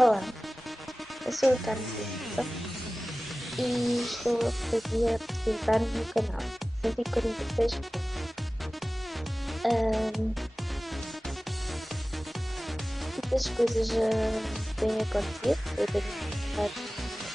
Olá, eu sou Carmen Silva e estou a apresentar o meu canal 146 um, Muitas coisas já têm acontecido, eu tenho começado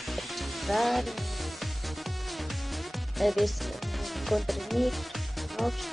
a pesquisar, a ver se encontro amigos novos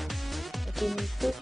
aqui no YouTube.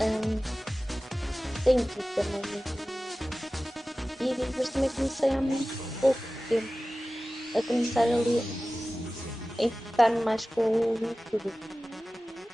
Um, tido também vídeos, mas também comecei há muito pouco tempo a começar ali a infectar-me mais com o YouTube.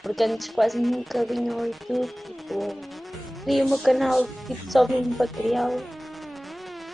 Porque antes quase nunca vinha ao YouTube, tipo, queria o meu canal tipo, só mesmo para criá-lo,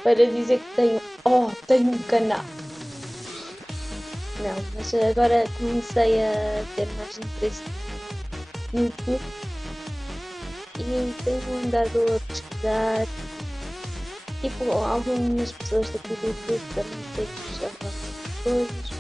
para dizer que tenho, oh, tenho um canal. Não, mas agora comecei a ter mais interesse no YouTube e tenho andado a pesquisar. Tipo, algumas pessoas daqui do YouTube também têm algumas coisas.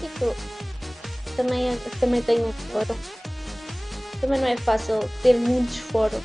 Tipo, também, também tenho um fórum. Também não é fácil ter muitos fóruns.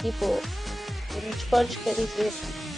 Tipo, ter muitos fóruns quer dizer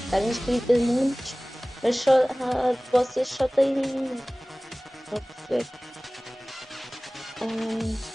estar inscritas muitos, mas só, ah, vocês só têm um. Não perceber. Um,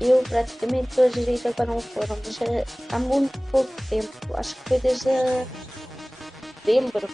eu praticamente estou a gerir agora um fórum, mas é, há muito pouco tempo, acho que foi desde dezembro.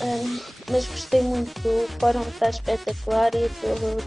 Um, mas gostei muito, o fórum está espetacular e estou,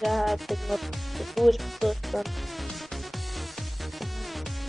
já tenho duas pessoas pronto.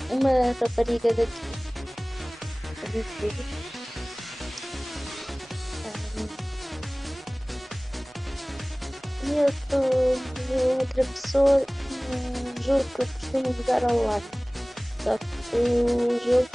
Uma rapariga daqui, e eu estou outra pessoa um jogo que eu costumo jogar ao lado. Só que o jogo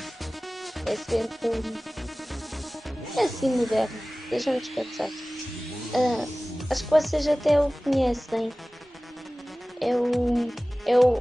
é sempre é assim moderno, deixa-me descansar. Uh, acho que vocês até o conhecem. É o. É o.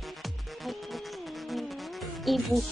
Ibu.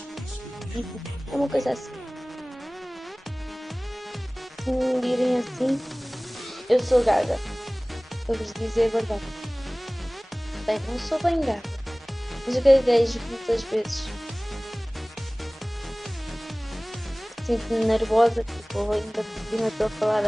Ibu. É uma coisa assim. Se me direm assim, eu sou gaga para vos dizer a verdade. Bem, não sou bem gata, mas gaguejo muitas vezes. Sinto-me nervosa, tipo, ainda por cima estou a falar de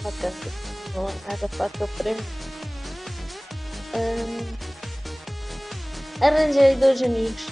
uma câmera. Não é nada fácil para mim. Um, arranjei dois amigos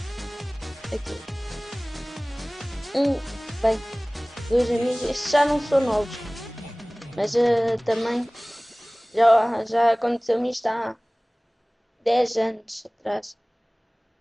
aqui. Um, bem, dois amigos, estes já não são novos, mas uh, também já, já aconteceu-me isto há 10 anos atrás.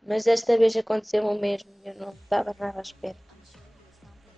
Mas desta vez aconteceu o mesmo e eu não estava nada à espera.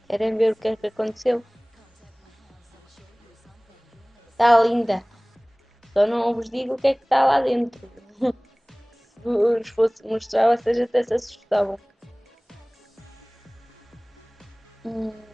Querem ver o que é que aconteceu? Está linda. Só não vos digo o que é que está lá dentro. se vos fosse mostrar, vocês até se assustavam. Hum.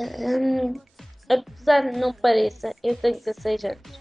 Hum, apesar de não pareça, eu tenho 16 anos.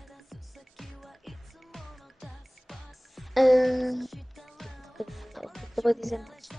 Que eu vou dizer mais?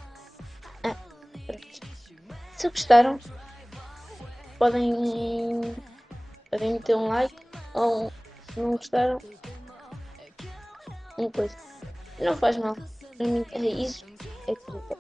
Ah, pronto. Se gostaram, podem, podem meter um like ou se não gostaram, uma coisa. Não faz mal. Para mim é isso. É tudo.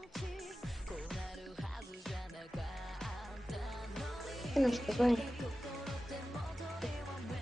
Não estou bem.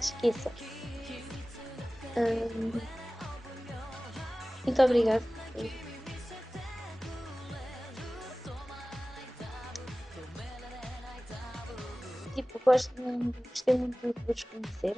Esqueça. Muito obrigado. Tipo, gosto, gostei muito de vos conhecer.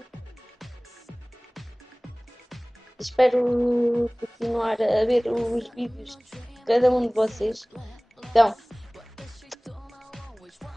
Espero continuar a ver os vídeos de cada um de vocês. Então,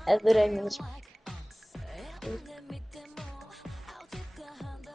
adorei mesmo.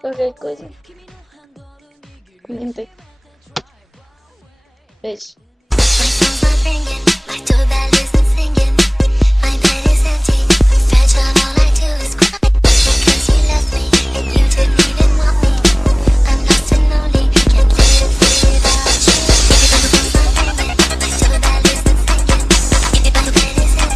Qualquer coisa. Comentem. Beijo.